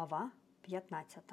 Глава 15.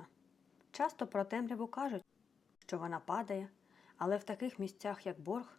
Часто про темряву кажуть, що вона падає, але в таких місцях, як борг,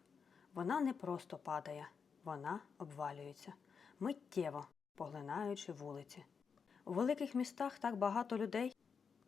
вона не просто падає, вона обвалюється, миттєво поглинаючи вулиці. У великих містах так багато людей,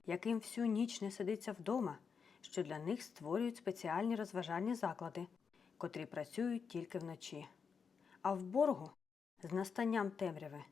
яким всю ніч не сидиться вдома, що для них створюють спеціальні розважальні заклади, котрі працюють тільки вночі. А в боргу, з настанням темряви,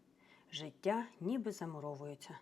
життя ніби замуровується.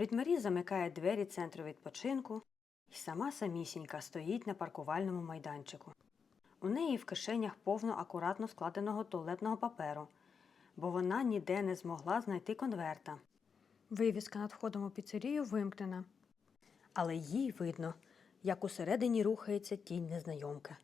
Брітмарі замикає двері центру відпочинку і сама самісінька стоїть на паркувальному майданчику. У неї в кишенях повно акуратно складеного туалетного паперу, бо вона ніде не змогла знайти конверта. Вивіска над входом у піцерію вимкнена. Але їй видно, як усередині рухається тінь незнайомки.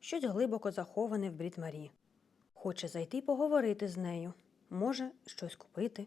Щось глибоко заховане в Брітмарі. Хоче зайти поговорити з нею, може щось купити.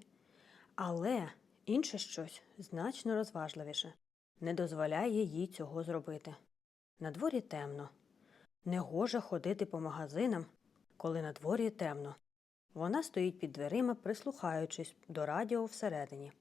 Але інше щось значно розважливіше не дозволяє їй цього зробити. На дворі темно. Негоже ходити по магазинам, коли на дворі темно. Вона стоїть під дверима, прислухаючись до радіо всередині.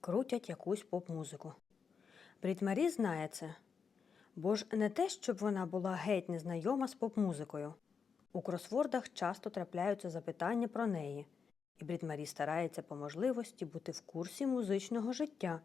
Крутять якусь поп-музику. Брітмарі знає це, бо ж не те, щоб вона була геть незнайома з поп-музикою. У кросвордах часто трапляються запитання про неї, і Брітмарі старається по можливості бути в курсі музичного життя.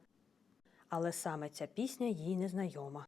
Але саме ця пісня їй незнайома.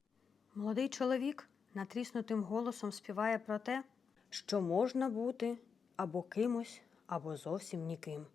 Молодий чоловік натріснутим голосом співає про те, що можна бути або кимось, або зовсім ніким.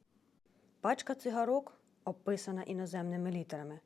Пачка цигарок, описана іноземними літерами,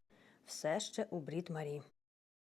все ще у Брід Марі.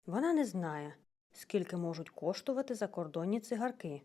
Вона не знає, скільки можуть коштувати закордонні цигарки,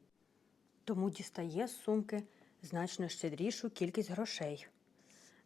тому дістає з сумки значно щедрішу кількість грошей,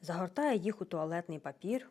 загортає їх у туалетний папір,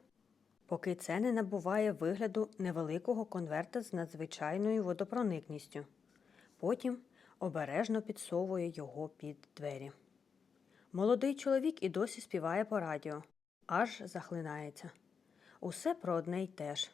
поки це не набуває вигляду невеликого конверта з надзвичайною водопроникністю. Потім обережно підсовує його під двері. Молодий чоловік і досі співає по радіо, аж захлинається. Усе про одне й те ж.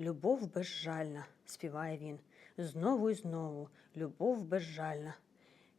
Любов безжальна, співає він. Знову і знову, любов безжальна.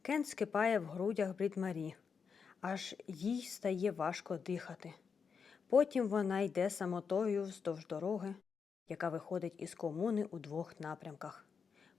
Кен скипає в грудях Брід-Марі, аж їй стає важко дихати. Потім вона йде самотою вздовж дороги, яка виходить із комуни у двох напрямках,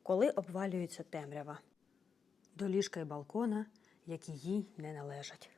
коли обвалюється темрява. До ліжка й балкона, які їй не належать.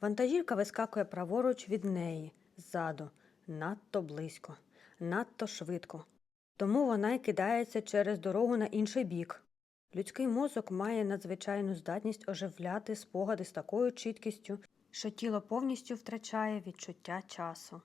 Вантажівка вискакує праворуч від неї, ззаду, надто близько, надто швидко. Тому вона й кидається через дорогу на інший бік. Людський мозок має надзвичайну здатність оживляти спогади з такою чіткістю, що тіло повністю втрачає відчуття часу.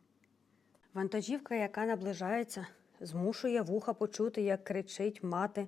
Вантажівка, яка наближається, змушує вуха почути, як кричить мати,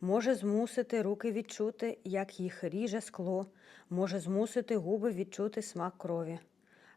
може змусити руки відчути, як їх ріже скло, може змусити губи відчути смак крові.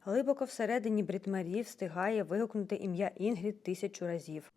Глибоко всередині Брітмарі встигає вигукнути ім'я Інгрід тисячу разів.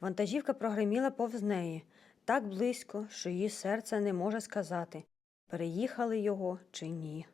Вантажівка прогреміла повз неї так близько, що її серце не може сказати, переїхали його чи ні.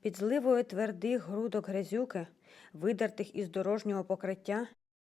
Під зливою твердих грудок грязюки, видертих із дорожнього покриття,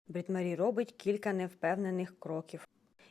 Брітмарі робить кілька невпевнених кроків.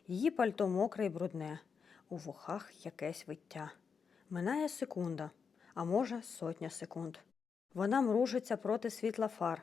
Її пальто мокре й брудне, у вухах якесь виття. Минає секунда, а може, сотня секунд. Вона мружиться проти світла фар,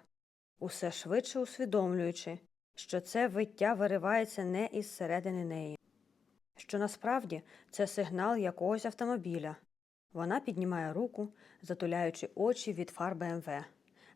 усе швидше усвідомлюючи, що це виття виривається не із середини неї, що насправді це сигнал якогось автомобіля. Вона піднімає руку, затуляючи очі від фар БМВ.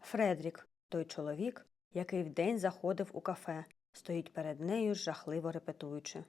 Фредрік, той чоловік, який вдень заходив у кафе, стоїть перед нею, жахливо репетуючи.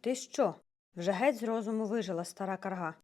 Ти що? Вже геть з розуму вижила стара карга.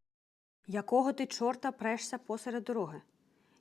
Якого ти чорта прешся посеред дороги?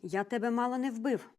Я тебе мало не вбив.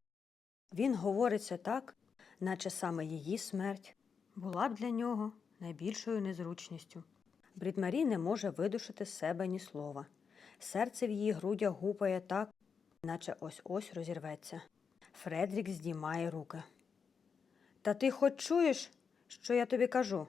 Він говориться так, наче саме її смерть була б для нього найбільшою незручністю. Брідмарі не може видушити з себе ні слова. Серце в її грудях гупає так, наче ось ось розірветься. Фредрік здіймає руки. Та ти хоч чуєш, що я тобі кажу?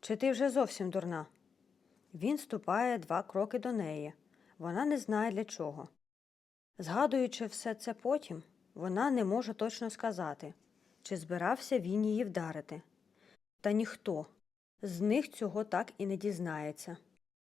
Чи ти вже зовсім дурна? Він ступає два кроки до неї. Вона не знає для чого. Згадуючи все це потім, вона не може точно сказати, чи збирався він її вдарити. Та ніхто з них цього так і не дізнається,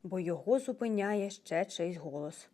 бо його зупиняє ще чийсь голос.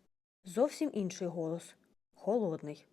Зовсім інший голос холодний.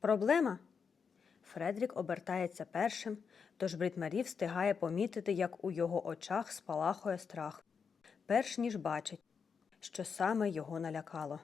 Проблема? Фредрік обертається першим, тож Брід Марі встигає помітити, як у його очах спалахує страх, перш ніж бачить, що саме його налякало.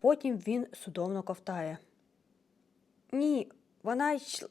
Потім він судомно ковтає. Ні, вона йшла.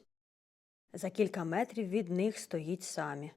За кілька метрів від них стоїть самі,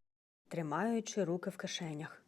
тримаючи руки в кишенях.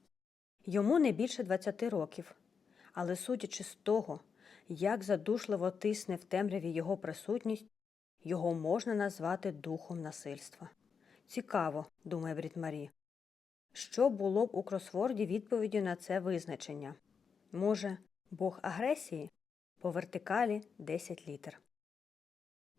Йому не більше 20 років, але судячи з того, як задушливо тисне в темряві його присутність, його можна назвати духом насильства. Цікаво, думає Брід Марі. Що було б у кросворді відповіддю на це визначення? Може, Бог агресії? По вертикалі 10 літер.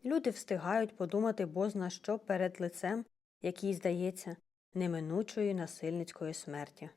Люди встигають подумати бозна що перед лицем, який, здається, неминучої насильницької смерті.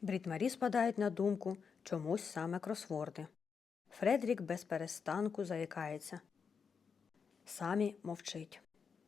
Брідмарі спадають на думку чомусь саме кросворди. Фредрік без перестанку заїкається. Самі мовчить.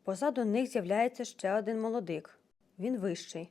Позаду них з'являється ще один молодик. Він вищий.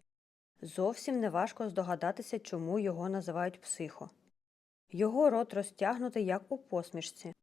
Зовсім неважко здогадатися, чому його називають психо. Його рот розтягнутий, як у посмішці.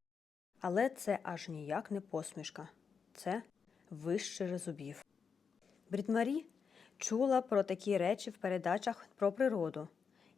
Але це аж ніяк не посмішка. Це вищий зубів. Брідмарі чула про такі речі в передачах про природу,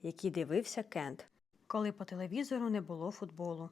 які дивився Кент, коли по телевізору не було футболу.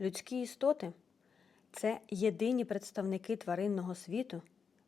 Людські істоти це єдині представники тваринного світу,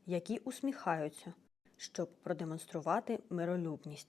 які усміхаються, щоб продемонструвати миролюбність,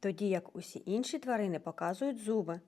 тоді як усі інші тварини показують зуби,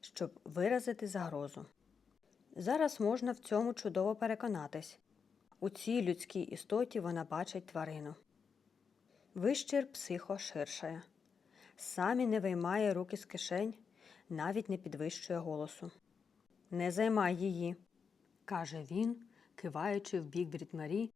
щоб виразити загрозу. Зараз можна в цьому чудово переконатись. У цій людській істоті вона бачить тварину. Вищир психо ширшає. Самі не виймає руки з кишень, навіть не підвищує голосу. Не займай її, каже він, киваючи в бік Брітмарі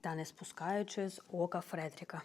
та не спускаючи з ока Фредріка.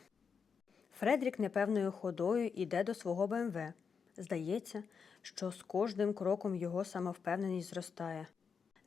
Фредрік непевною ходою йде до свого БМВ. Здається, що з кожним кроком його самовпевненість зростає,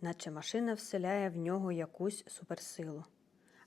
наче машина вселяє в нього якусь суперсилу.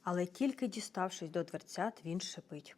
Але тільки діставшись до дверцят, він шипить.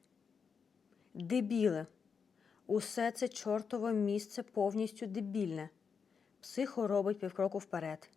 Дебіле! Усе це чортове місце повністю дебільне. Психо робить півкроку вперед.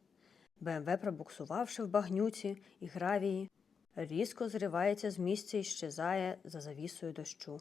БМВ, пробуксувавши в багнюці і гравії, різко зривається з місця і щезає за завісою дощу.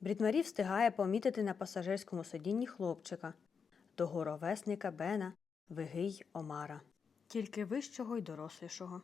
Брідмарі встигає помітити на пасажирському сидінні хлопчика, того ровесника Бена, Вигий Омара, тільки вищого й дорослішого,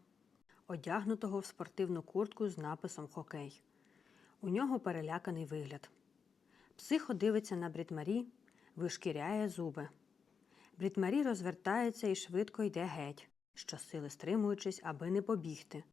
одягнутого в спортивну куртку з написом Хокей. У нього переляканий вигляд. Психо дивиться на Брідмарі, вишкіряє зуби. Брідмарі розвертається і швидко йде геть, щосили стримуючись, аби не побігти.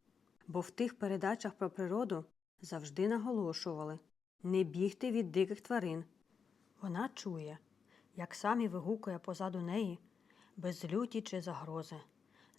Бо в тих передачах про природу завжди наголошували не бігти від диких тварин. Вона чує, як самі вигукує позаду неї, без люті чи загрози,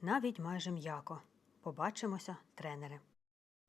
навіть майже м'яко. Побачимося, тренери.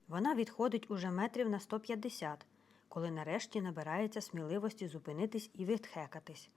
Вона відходить уже метрів на 150, коли нарешті набирається сміливості зупинитись і відхекатись.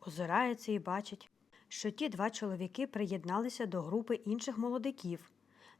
Озирається і бачить, що ті два чоловіки приєдналися до групи інших молодиків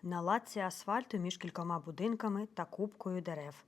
на латці асфальту між кількома будинками та купкою дерев.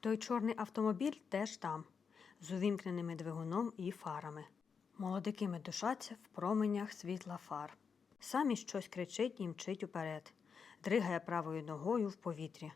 Той чорний автомобіль теж там, з увімкненими двигуном і фарами. Молодики медушаться в променях світла фар. Самі щось кричить і мчить уперед, дригає правою ногою в повітрі.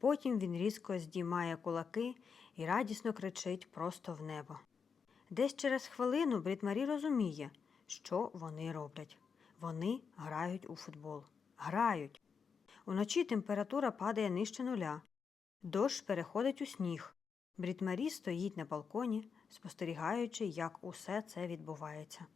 Потім він різко здіймає кулаки і радісно кричить просто в небо. Десь через хвилину Брітмарі розуміє, що вони роблять. Вони грають у футбол. Грають. Уночі температура падає нижче нуля. Дощ переходить у сніг. Брітмарі стоїть на балконі, спостерігаючи, як усе це відбувається.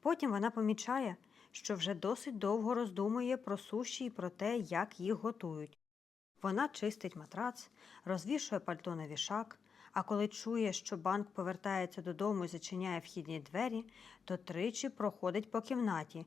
Потім вона помічає, що вже досить довго роздумує про суші і про те, як їх готують. Вона чистить матрац, розвішує пальто на вішак, а коли чує, що банк повертається додому і зачиняє вхідні двері, то тричі проходить по кімнаті,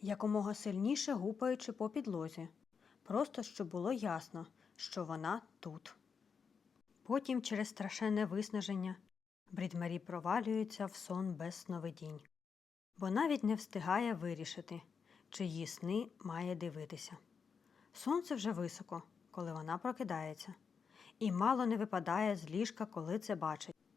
якомога сильніше гупаючи по підлозі, просто щоб було ясно, що вона тут. Потім, через страшенне виснаження, Брідмарі провалюється в сон без сновидінь, бо навіть не встигає вирішити, чиї сни має дивитися. Сонце вже високо, коли вона прокидається, і мало не випадає з ліжка, коли це бачить.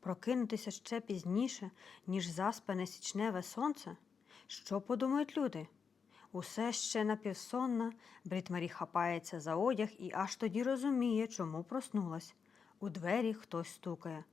Прокинутися ще пізніше, ніж заспане січневе сонце. Що подумають люди? Усе ще напівсонна, Брітмарі хапається за одяг і аж тоді розуміє, чому проснулась. У двері хтось стукає.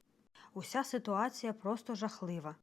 Уся ситуація просто жахлива.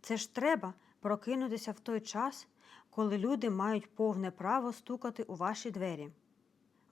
Це ж треба прокинутися в той час, коли люди мають повне право стукати у ваші двері.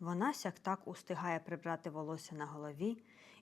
Вона сяк так устигає прибрати волосся на голові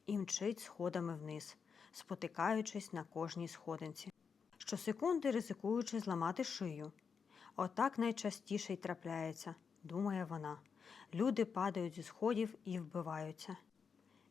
і мчить сходами вниз, спотикаючись на кожній сходинці, щосекунди ризикуючи зламати шию. Отак найчастіше й трапляється, думає вона. Люди падають зі сходів і вбиваються.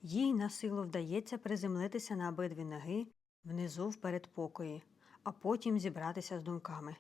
Їй на силу вдається приземлитися на обидві ноги внизу в передпокої, а потім зібратися з думками.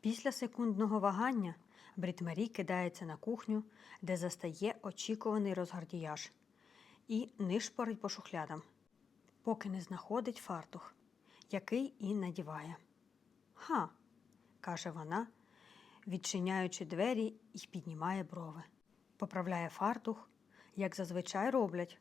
Після секундного вагання Брітмарі кидається на кухню, де застає очікуваний розгардіяж, і нишпорить по шухлядам, поки не знаходить фартух, який і надіває. Ха, каже вона, відчиняючи двері і піднімає брови. Поправляє фартух, як зазвичай роблять,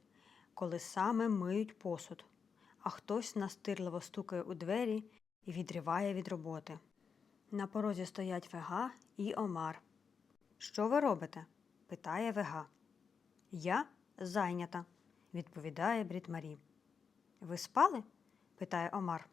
коли саме миють посуд, а хтось настирливо стукає у двері і відриває від роботи. На порозі стоять Вега і Омар. Що ви робите? питає Вега. Я зайнята, відповідає Брітмарі. Ви спали? питає Омар.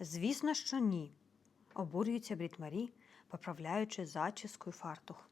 Звісно, що ні, обурюється Брітмарі, поправляючи зачіскою фартух.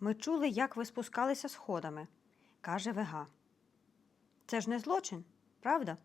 Ми чули, як ви спускалися сходами, каже Вега. Це ж не злочин, правда?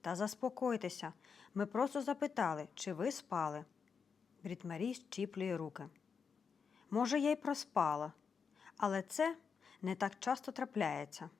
Та заспокойтеся, ми просто запитали, чи ви спали. Брітмарі щіплює руки. Може, я й проспала, але це не так часто трапляється.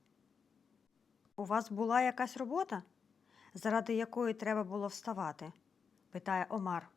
У вас була якась робота, заради якої треба було вставати? питає Омар.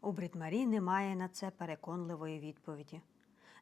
У Брітмарі немає на це переконливої відповіді.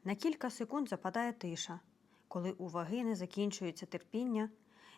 На кілька секунд западає тиша, коли у вагини закінчується терпіння,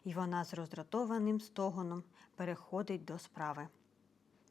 і вона з роздратованим стогоном переходить до справи.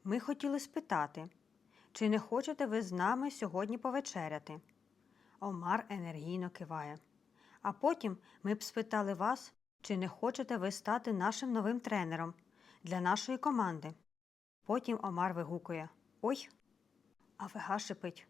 Ми хотіли спитати, чи не хочете ви з нами сьогодні повечеряти? Омар енергійно киває. А потім ми б спитали вас, чи не хочете ви стати нашим новим тренером для нашої команди. Потім Омар вигукує Ой, а Вега шипить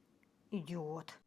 Ідіот.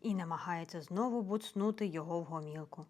І намагається знову буцнути його в гомілку.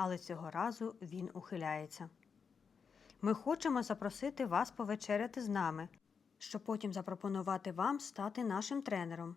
Але цього разу він ухиляється. Ми хочемо запросити вас повечеряти з нами, щоб потім запропонувати вам стати нашим тренером.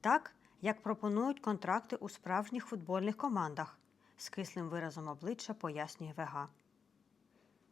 Так, як пропонують контракти у справжніх футбольних командах, з кислим виразом обличчя пояснює Вега.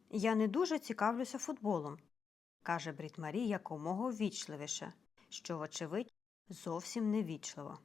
Я не дуже цікавлюся футболом, каже Брід Марі якомога ввічливіше, що, вочевидь, зовсім не вічливо.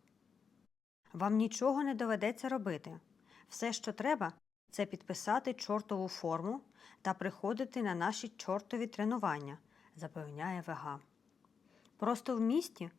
Вам нічого не доведеться робити. Все, що треба, це підписати чортову форму та приходити на наші чортові тренування, запевняє Вега. Просто в місті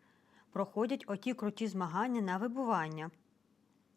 проходять оті круті змагання на вибування.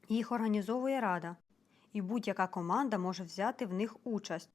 Їх організовує рада, і будь-яка команда може взяти в них участь.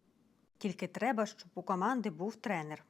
Тільки треба, щоб у команди був тренер.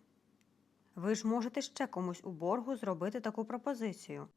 Ви ж можете ще комусь у боргу зробити таку пропозицію,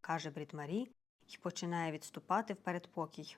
каже Брід Марі і починає відступати в передпокій.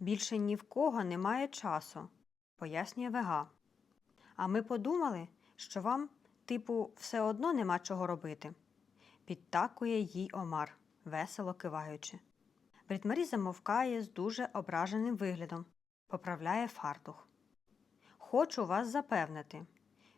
Більше ні в кого немає часу, пояснює Вега. А ми подумали, що вам, типу, все одно нема чого робити. Підтакує їй Омар, весело киваючи. Брітмарі замовкає з дуже ображеним виглядом, поправляє фартух. Хочу вас запевнити,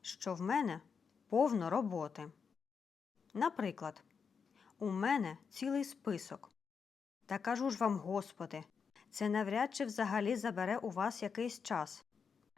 що в мене повно роботи. Наприклад, у мене цілий список. Та кажу ж вам, Господи, це навряд чи взагалі забере у вас якийсь час.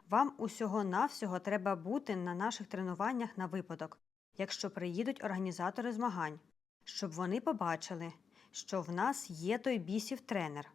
Вам усього-навсього треба бути на наших тренуваннях на випадок, якщо приїдуть організатори змагань, щоб вони побачили, що в нас є той бісів тренер.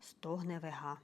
Стогне вега.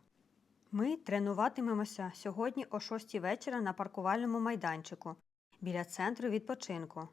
Ми тренуватимемося сьогодні о шостій вечора на паркувальному майданчику біля центру відпочинку,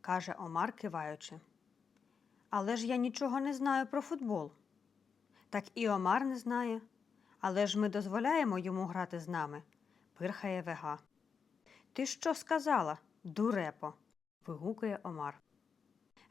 каже Омар, киваючи. Але ж я нічого не знаю про футбол. Так і Омар не знає. Але ж ми дозволяємо йому грати з нами, пирхає вега. Ти що сказала, дурепо? вигукує Омар.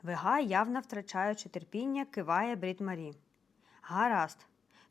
Вега, явно втрачаючи терпіння, киває Брід Марі. Гаразд,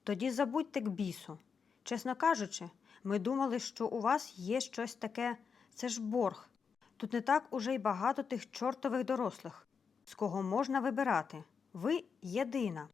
тоді забудьте к бісу. Чесно кажучи, ми думали, що у вас є щось таке, це ж борг. Тут не так уже й багато тих чортових дорослих, з кого можна вибирати. Ви єдина.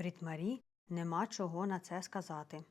Брітмарі нема чого на це сказати.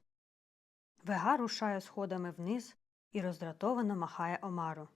Вега рушає сходами вниз і роздратовано махає Омару,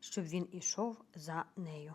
щоб він ішов за нею.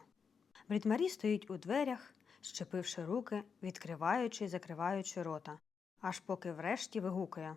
Брітмарі стоїть у дверях, щепивши руки, відкриваючи й закриваючи рота, аж поки врешті вигукає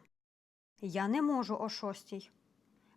Я не можу о шостій.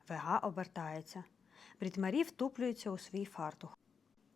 Вега обертається. Брітмарі втуплюється у свій фартух.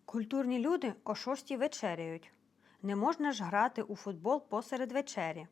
Культурні люди о шостій вечеряють. Не можна ж грати у футбол посеред вечері.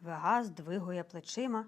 Вега здвигує плечима,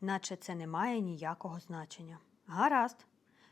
наче це не має ніякого значення. Гаразд.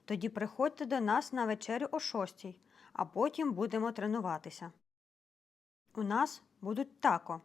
Тоді приходьте до нас на вечерю о шостій, а потім будемо тренуватися. У нас будуть тако,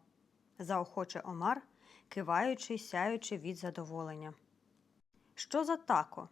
заохоче Омар, киваючи сяючи від задоволення. Що за тако?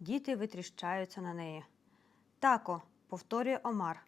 Діти витріщаються на неї. Тако, повторює Омар,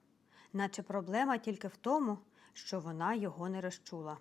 наче проблема тільки в тому, що вона його не розчула.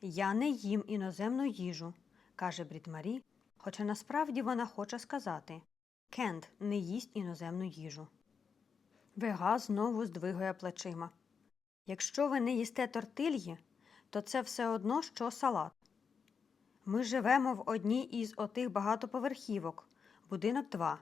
Я не їм іноземну їжу, каже Брітмарі, хоча насправді вона хоче сказати Кент не їсть іноземну їжу. Вега знову здвигує плечима. Якщо ви не їсте тортильї, то це все одно, що салат. Ми живемо в одній із отих багатоповерхівок, будинок 2,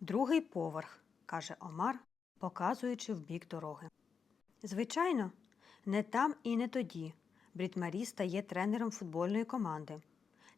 другий поверх, каже Омар, показуючи в бік дороги. Звичайно, не там і не тоді. Брітмарі стає тренером футбольної команди.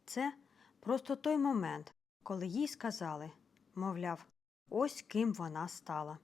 Це просто той момент, коли їй сказали, мовляв, ось ким вона стала.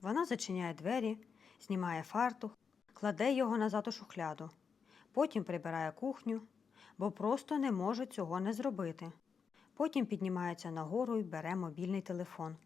Вона зачиняє двері, знімає фартух, кладе його назад у шухляду, потім прибирає кухню, бо просто не може цього не зробити. Потім піднімається нагору і бере мобільний телефон.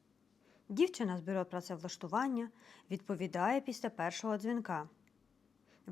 Дівчина з бюро працевлаштування відповідає після першого дзвінка.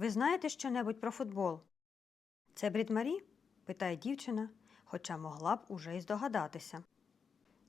Ви знаєте щонебудь про футбол? Це Брід Марі? питає дівчина, хоча могла б уже й здогадатися.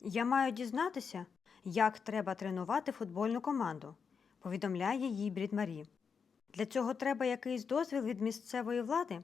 Я маю дізнатися, як треба тренувати футбольну команду, повідомляє їй Брід Марі. Для цього треба якийсь дозвіл від місцевої влади?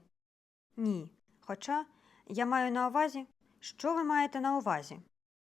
Ні. Хоча я маю на увазі, що ви маєте на увазі?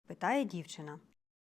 питає дівчина.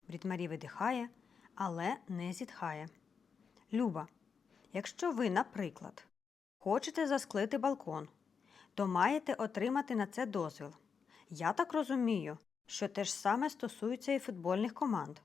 Брітмарі видихає, але не зітхає. Люба, якщо ви, наприклад, хочете засклити балкон, то маєте отримати на це дозвіл. Я так розумію, що те ж саме стосується і футбольних команд.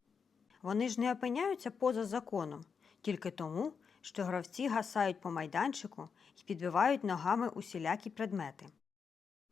Вони ж не опиняються поза законом тільки тому, що гравці гасають по майданчику і підбивають ногами усілякі предмети.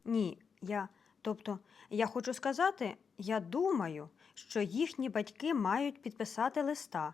Ні, я, тобто, я хочу сказати, я думаю, що їхні батьки мають підписати листа,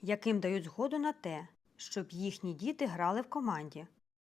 яким дають згоду на те, щоб їхні діти грали в команді,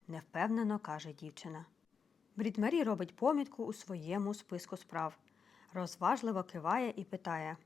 невпевнено каже дівчина. Брідмарі робить помітку у своєму списку справ, розважливо киває і питає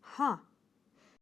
Ха,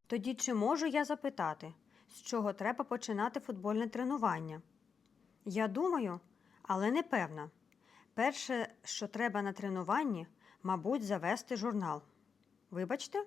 тоді чи можу я запитати, з чого треба починати футбольне тренування? Я думаю, але не певна. Перше, що треба на тренуванні, мабуть, завести журнал. Вибачте,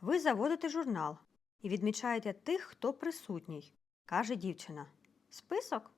ви заводите журнал і відмічаєте тих, хто присутній, каже дівчина. Список?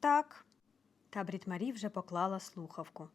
Так. Та Брітмарі вже поклала слухавку.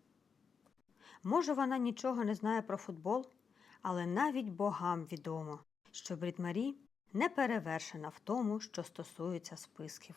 Може, вона нічого не знає про футбол, але навіть богам відомо, що Брітмарі не перевершена в тому, що стосується списків.